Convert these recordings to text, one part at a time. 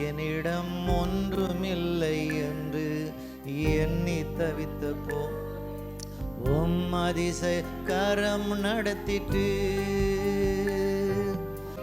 என்னிடம் ஒன்றுமில்லை என்று எண்ணி தவித்த போ உம் அதிசய கரம் நடத்திட்டு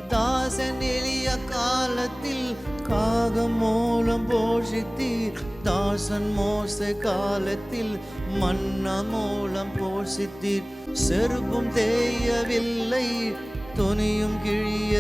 தாசன் எளிய காலத்தில் காகம் மூலம் போஷித்தீர் தாசன் மோச காலத்தில் மன்னா மூலம் போஷித்தீர். செருப்பும் தேயவில்லை துணியும் கிழிய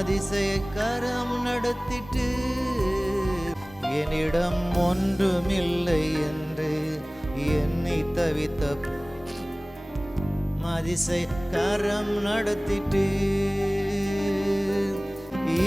உம் நடத்திட்டு என்னிடம் ஒன்றுமில்லை என்று என்னை தவித்த மதிசை நடத்திட்டு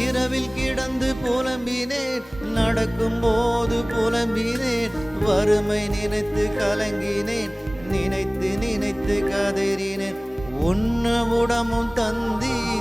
இரவில் கிடந்து புலம்பினேன் நடக்கும் போது புலம்பினேன் வறுமை நினைத்து கலங்கினேன் நினைத்து நினைத்து கதறினேன் உண்ண உடமும் தந்தீர்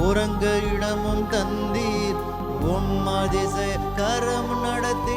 உறங்க இடமும் தந்தீர். உம் அதிசய கரம் நடத்தி